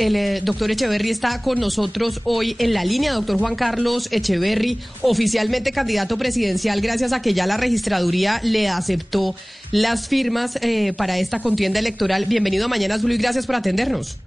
el eh, doctor Echeverry está con nosotros hoy en la línea. Doctor Juan Carlos Echeverry, oficialmente candidato presidencial, gracias a que ya la registraduría le aceptó las firmas eh, para esta contienda electoral. Bienvenido a Mañana Azul y gracias por atendernos.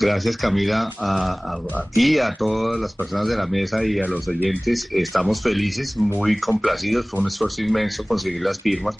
Gracias Camila, a, ti, a todas las personas de la mesa y a los oyentes. Estamos felices, muy complacidos. Fue un esfuerzo inmenso conseguir las firmas.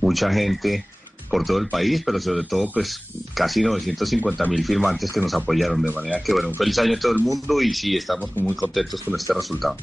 Mucha gente por todo el país, pero sobre todo pues casi 950 mil firmantes que nos apoyaron. De manera que bueno, un feliz año a todo el mundo y sí, estamos muy contentos con este resultado.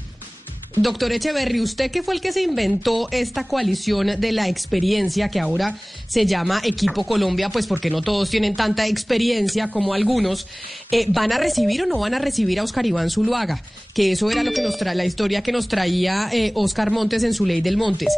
Doctor Echeverry, usted que fue el que se inventó esta coalición de la experiencia que ahora se llama Equipo Colombia, pues porque no todos tienen tanta experiencia como algunos, eh, ¿van a recibir o no van a recibir a Oscar Iván Zuluaga? Que eso era lo que nos trae, la historia que nos traía eh, Oscar Montes en su ley del Montes.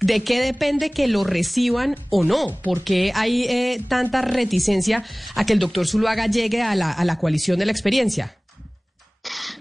¿De qué depende que lo reciban o no? ¿Por qué hay eh, tanta reticencia a que el doctor Zuluaga llegue a la, coalición de la experiencia?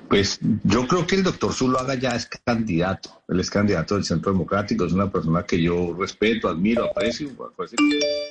Pues yo creo que el doctor Zuluaga ya es candidato, él es candidato del Centro Democrático, es una persona que yo respeto, admiro, aprecio, aprecio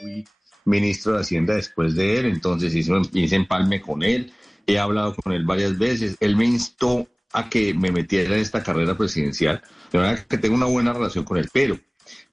fui ministro de Hacienda después de él, entonces hice, hice empalme con él, he hablado con él varias veces, él me instó a que me metiera en esta carrera presidencial, de verdad que tengo una buena relación con él, pero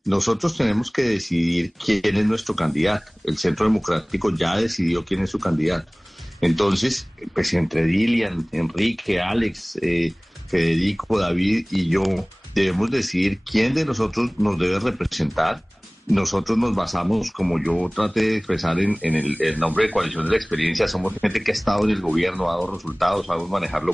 nosotros tenemos que decidir quién es nuestro candidato, el Centro Democrático ya decidió quién es su candidato. Entonces, pues entre Dilian, Enrique, Alex, eh, Federico, David y yo debemos decidir quién de nosotros nos debe representar. Nosotros nos basamos, como yo traté de expresar en, el, nombre de Coalición de la Experiencia, somos gente que ha estado en el gobierno, ha dado resultados, sabemos manejar lo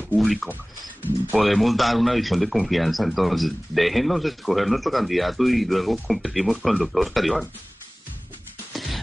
público, podemos dar una visión de confianza. Entonces, déjenos escoger nuestro candidato y luego competimos con el doctor Oscar Iván.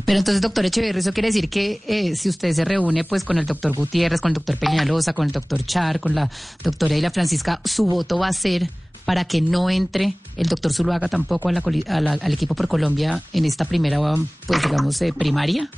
Pero entonces, doctor Echeverri, eso quiere decir que eh, si usted se reúne pues con el doctor Gutiérrez, con el doctor Peñalosa, con el doctor Char, con la doctora Eila Francisca, su voto va a ser para que no entre el doctor Zuluaga tampoco a al equipo por Colombia en esta primera, pues digamos, eh, primaria?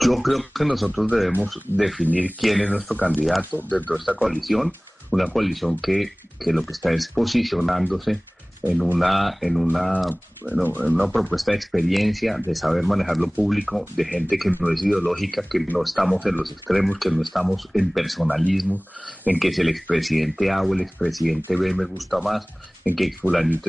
Yo creo que nosotros debemos definir quién es nuestro candidato dentro de esta coalición, una coalición que, que lo que está es posicionándose en una, en una, en una propuesta de experiencia, de saber manejar lo público, de gente que no es ideológica, que no estamos en los extremos, que no estamos en personalismo, en que si el expresidente A o el expresidente B me gusta más, en que fulanito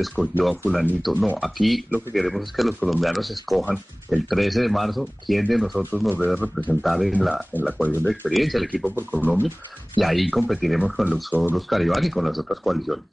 escogió a fulanito. No, aquí lo que queremos es que los colombianos escojan el 13 de marzo quién de nosotros nos debe representar en la, en la coalición de experiencia, el equipo por Colombia, y ahí competiremos con los, los Caribán y con las otras coaliciones.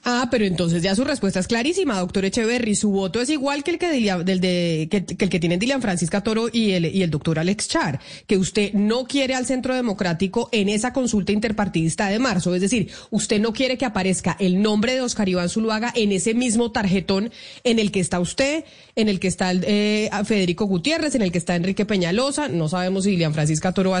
Ah, pero entonces ya su respuesta es clarísima, doctor Echeverry. Su voto es igual que el que, del de, que, el que tienen Dilian Francisca Toro y el, y el doctor Alex Char, que usted no quiere al Centro Democrático en esa consulta interpartidista de marzo. Es decir, usted no quiere que aparezca el nombre de Oscar Iván Zuluaga en ese mismo tarjetón en el que está usted, en el que está eh, Federico Gutiérrez, en el que está Enrique Peñalosa, no sabemos si Dilian Francisca Toro va a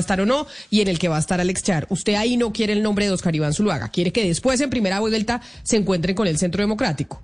estar o no, y en el que va a estar Alex Char. Usted ahí no quiere el nombre de Oscar Iván Zuluaga, quiere que después en primera vuelta se encuentre encuentren con el Centro Democrático?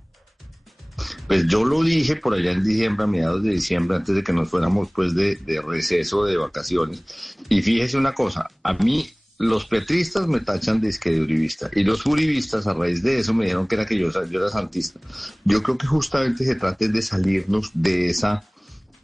Pues yo lo dije por allá en diciembre, a mediados de diciembre, antes de que nos fuéramos pues de, receso de vacaciones. Y fíjese una cosa, a mí los petristas me tachan de uribista y los uribistas a raíz de eso me dijeron que era que yo, yo era santista. Yo creo que justamente se trata de salirnos de esa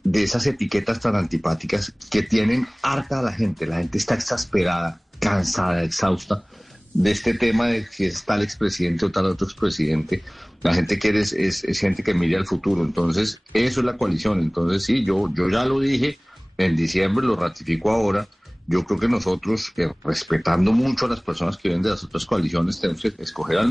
de esas etiquetas tan antipáticas que tienen harta a la gente. La gente está exasperada, cansada, exhausta de este tema de si es tal expresidente o tal otro expresidente. La gente quiere es, es, gente que mire al futuro. Entonces, eso es la coalición. Entonces, sí, yo, yo ya lo dije en diciembre, lo ratifico ahora. Yo creo que nosotros, respetando mucho a las personas que vienen de las otras coaliciones, tenemos que escoger al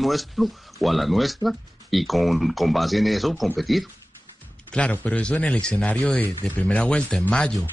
nuestro o a la nuestra y con, con base en eso competir. Claro, pero eso en el escenario de primera vuelta, en mayo.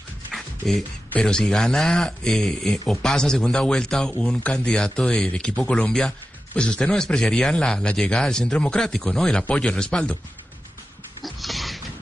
Eh, pero si gana eh, eh, o pasa segunda vuelta un candidato del equipo Colombia, pues usted no despreciaría la, llegada del Centro Democrático, ¿no? El apoyo, el respaldo.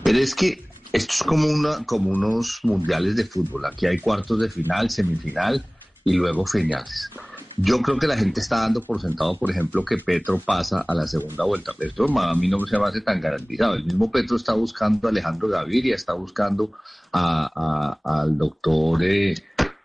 Pero es que esto es como, una, como unos mundiales de fútbol. Aquí hay cuartos de final, semifinal y luego finales. Yo creo que la gente está dando por sentado, por ejemplo, que Petro pasa a la segunda vuelta. Esto a mí no se me hace tan garantizado. El mismo Petro está buscando a Alejandro Gaviria, está buscando al doctor, eh,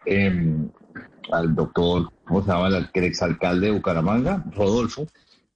em, al doctor, ¿cómo se llama? El, exalcalde de Bucaramanga, Rodolfo.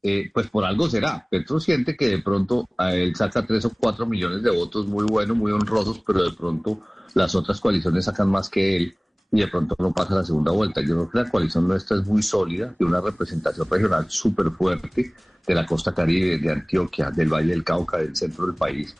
Eh, pues por algo será. Petro siente que de pronto a él saca tres o cuatro millones de votos muy buenos, muy honrosos, pero de pronto las otras coaliciones sacan más que él y de pronto no pasa la segunda vuelta. Yo creo que la coalición nuestra es muy sólida, tiene una representación regional súper fuerte de la costa caribe, de Antioquia, del Valle del Cauca, del centro del país.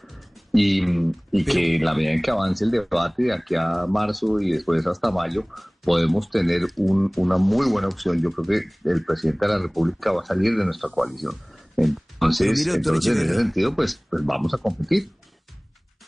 Y, y que en la medida en que avance el debate de aquí a marzo y después hasta mayo, podemos tener un, una muy buena opción. Yo creo que el presidente de la República va a salir de nuestra coalición. Entonces, entonces en ese sentido, pues, pues vamos a competir.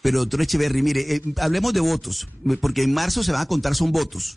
Pero, doctor Echeverry, mire, eh, hablemos de votos, porque en marzo se van a contar son votos.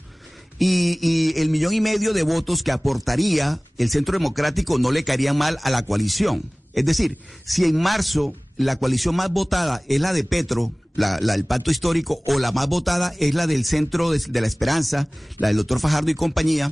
Y, y, el millón y medio de votos que aportaría el Centro Democrático no le caería mal a la coalición. Es decir, si en marzo la coalición más votada es la de Petro, la, del pacto histórico, o la más votada es la del Centro de, la Esperanza, la del doctor Fajardo y compañía,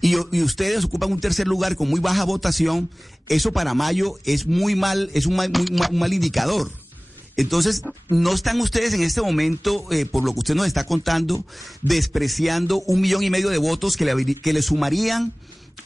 y, ustedes ocupan un tercer lugar con muy baja votación, eso para mayo es muy mal, es un mal, un mal indicador. Entonces, ¿no están ustedes en este momento, eh, por lo que usted nos está contando, despreciando un millón y medio de votos que le, que le sumarían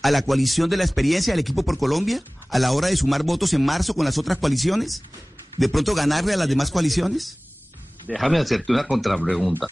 a la coalición de la experiencia del equipo por Colombia a la hora de sumar votos en marzo con las otras coaliciones? ¿De pronto ganarle a las demás coaliciones? Déjame hacerte una contrapregunta.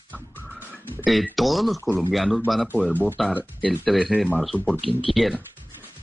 Eh, todos los colombianos van a poder votar el 13 de marzo por quien quiera.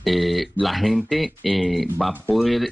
Eh, la gente va a poder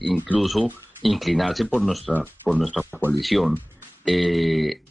incluso inclinarse por nuestra, por nuestra coalición, eh,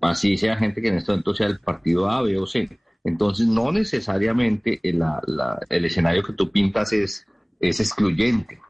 así sea gente que en este momento sea el partido A, B o C. Entonces, no necesariamente la, la, el escenario que tú pintas es, es excluyente,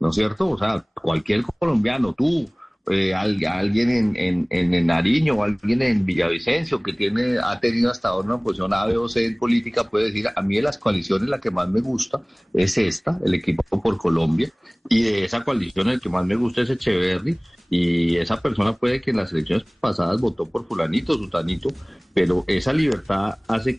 ¿no es cierto? O sea, cualquier colombiano, tú, eh, alguien en, en, en, Nariño o alguien en Villavicencio que tiene, ha tenido hasta ahora una posición A, B o C en política puede decir, a mí de las coaliciones la que más me gusta es esta, el equipo por Colombia, y de esa coalición el que más me gusta es Echeverry, y esa persona puede que en las elecciones pasadas votó por fulanito, sutanito, pero esa libertad hace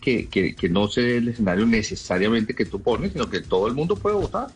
que, que, que no sea el escenario necesariamente que tú pones, sino que todo el mundo puede votar.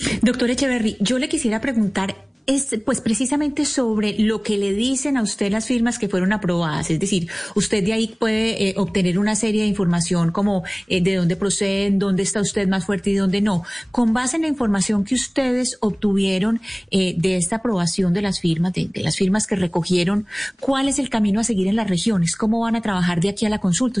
Doctor Echeverry, yo le quisiera preguntar es pues precisamente sobre lo que le dicen a usted las firmas que fueron aprobadas. Es decir, usted de ahí puede eh, obtener una serie de información como eh, de dónde proceden, dónde está usted más fuerte y dónde no. Con base en la información que ustedes obtuvieron eh, de esta aprobación de las firmas, de, las firmas que recogieron, ¿cuál es el camino a seguir en las regiones? ¿Cómo van a trabajar de aquí a la consulta?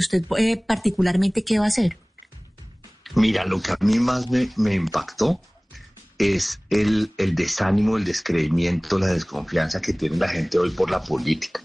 ¿Usted particularmente qué va a hacer? Mira, lo que a mí más me impactó es el, el, desánimo, el descreimiento, la desconfianza que tiene la gente hoy por la política.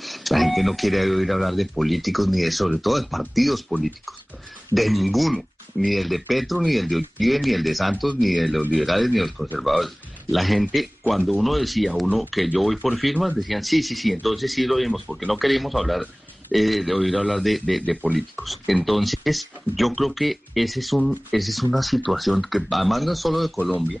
La gente no quiere oír hablar de políticos, ni de, sobre todo de partidos políticos, de ninguno, ni del de Petro, ni del de Uribe, ni el de Santos, ni de los liberales, ni de los conservadores. La gente, cuando uno decía, uno que yo voy por firmas, decían, sí, sí, sí, entonces sí lo vimos, porque no queríamos hablar eh, de oír hablar de, de, políticos. Entonces, yo creo que ese es un, esa es una situación que además no solo de Colombia,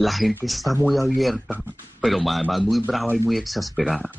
la gente está muy abierta, pero además muy brava y muy exasperada.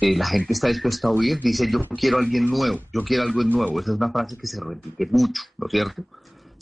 Eh, la gente está dispuesta a oír, dice yo quiero a alguien nuevo, yo quiero algo nuevo. Esa es una frase que se repite mucho, ¿no es cierto?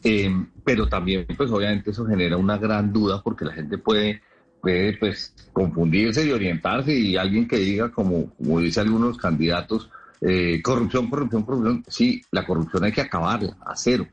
Eh, pero también, pues obviamente eso genera una gran duda porque la gente puede, puede pues confundirse y orientarse y alguien que diga, como, como dice algunos candidatos, eh, corrupción, corrupción, corrupción. Sí, la corrupción hay que acabarla, a cero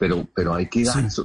pero, pero hay que dar sí.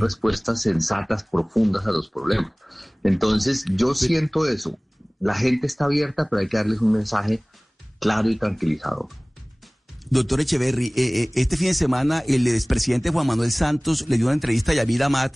respuestas sensatas, profundas a los problemas. Entonces, yo siento eso. La gente está abierta, pero hay que darles un mensaje claro y tranquilizador. Doctor Echeverry, eh, eh, este fin de semana el expresidente Juan Manuel Santos le dio una entrevista a Yavid Amat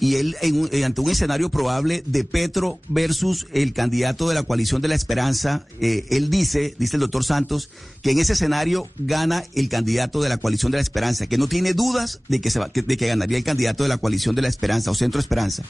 y él en un, ante un escenario probable de Petro versus el candidato de la coalición de la esperanza, eh, él dice, dice el doctor Santos, que en ese escenario gana el candidato de la coalición de la esperanza, que no tiene dudas de que, se va, de que ganaría el candidato de la coalición de la esperanza o centro esperanza,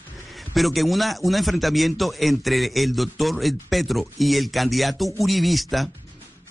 pero que en un enfrentamiento entre el doctor Petro y el candidato uribista,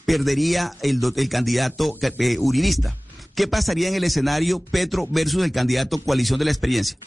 perdería el, el candidato eh, uribista. ¿Qué pasaría en el escenario Petro versus el candidato coalición de la experiencia?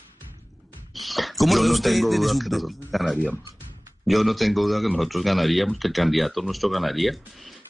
¿Cómo Yo no tengo duda su... que nosotros ganaríamos. Yo no tengo duda que nosotros ganaríamos, que el candidato nuestro ganaría.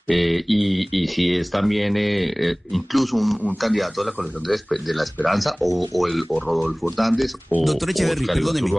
Eh, y, y, si es también eh, eh, incluso un, un, candidato de la coalición de, de la esperanza o, o, el, o Rodolfo Hernández o Doctor Echeverry, perdóneme.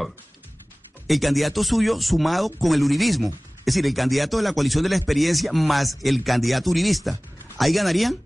El candidato suyo sumado con el uribismo, es decir, el candidato de la coalición de la experiencia más el candidato uribista, ¿ahí ganarían?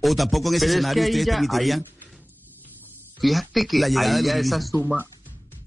¿O tampoco en ese Pero escenario es que ustedes ya, permitirían? Ahí, fíjate que la llegada ahí ya esa suma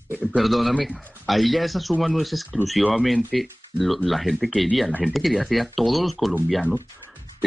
eh, perdóname, ahí ya esa suma no es exclusivamente la gente que iría, la gente quería ser a todos los colombianos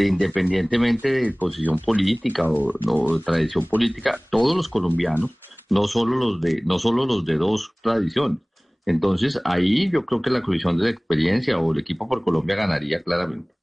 independientemente de posición política o, tradición política, todos los colombianos, no solo los de, no solo los de dos tradiciones. Entonces ahí yo creo que la colisión de experiencia o el equipo por Colombia ganaría claramente.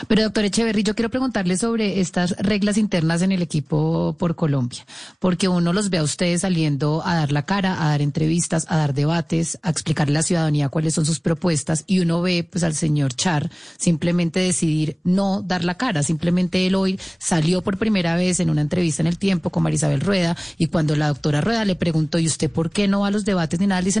Pero doctor Echeverry, yo quiero preguntarle sobre estas reglas internas en el equipo por Colombia, porque uno los ve a ustedes saliendo a dar la cara, a dar entrevistas, a dar debates, a explicarle a la ciudadanía cuáles son sus propuestas, y uno ve pues al señor Char simplemente decidir no dar la cara, simplemente él hoy salió por primera vez en una entrevista en el tiempo con Marisabel Rueda, y cuando la doctora Rueda le preguntó, ¿y usted por qué no va a los debates ni nada? Él dice,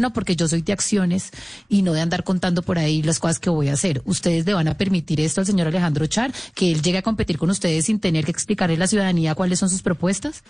no, porque yo soy de acciones y no de andar contando por ahí las cosas que voy a hacer. ¿Ustedes le van a permitir esto al señor Alejandro Char, que él llegue a competir con ustedes sin tener que explicarle a la ciudadanía cuáles son sus propuestas?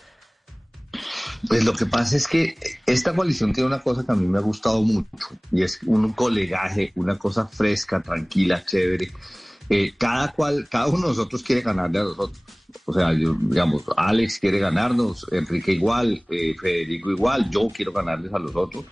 Pues lo que pasa es que esta coalición tiene una cosa que a mí me ha gustado mucho y es un colegaje, una cosa fresca, tranquila, chévere. Eh, cada cual, cada uno de nosotros quiere ganarle a nosotros. O sea, digamos, Alex quiere ganarnos, Enrique igual, eh, Federico igual, yo quiero ganarles a los otros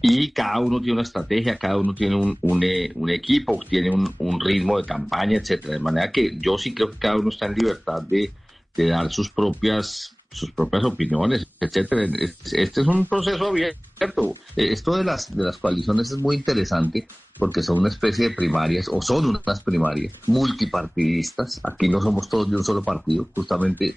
y cada uno tiene una estrategia, cada uno tiene un, un, eh, equipo, tiene un, ritmo de campaña, etcétera. De manera que yo sí creo que cada uno está en libertad de, dar sus propias sus propias opiniones, etcétera. Este es un proceso abierto. Eh, esto de las de las coaliciones es muy interesante porque son una especie de primarias o son unas primarias multipartidistas. Aquí no somos todos de un solo partido, justamente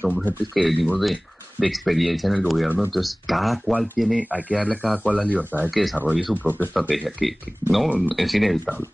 somos gente que venimos de de experiencia en el gobierno, entonces cada cual tiene, hay que darle a cada cual la libertad de que desarrolle su propia estrategia, que, no es inevitable.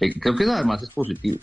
Eh, creo que además es positivo.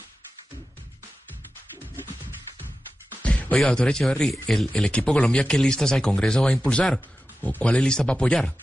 Oiga, doctor Echeverry, ¿el, ¿el equipo Colombia qué listas al Congreso va a impulsar? ¿O cuáles listas va a apoyar?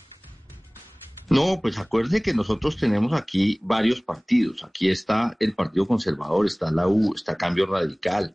No, pues acuérdese que nosotros tenemos aquí varios partidos. Aquí está el Partido Conservador, está la U, está Cambio Radical,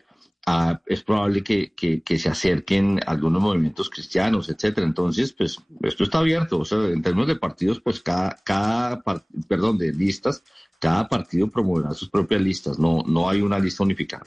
es probable que, se acerquen algunos movimientos cristianos, etcétera. Entonces, pues esto está abierto. O sea, en términos de partidos, pues cada, cada perdón, de listas, cada partido promoverá sus propias listas. No, no hay una lista unificada.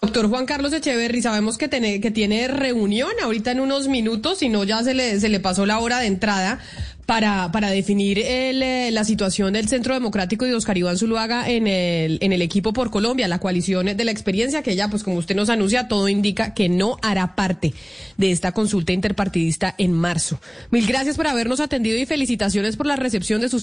Doctor Juan Carlos Echeverry, sabemos que tiene, que tiene reunión ahorita en unos minutos, si no ya se le, se le pasó la hora de entrada para, para definir el, eh, la situación del Centro Democrático de Oscar Iván Zuluaga en el, en el equipo por Colombia, la coalición de la experiencia, que ya, pues como usted nos anuncia, todo indica que no hará parte de esta consulta interpartidista en marzo. Mil gracias por habernos atendido y felicitaciones por la recepción de sus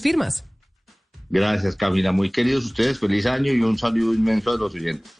firmas. Gracias, Camila. Muy queridos ustedes, feliz año y un saludo inmenso a los oyentes.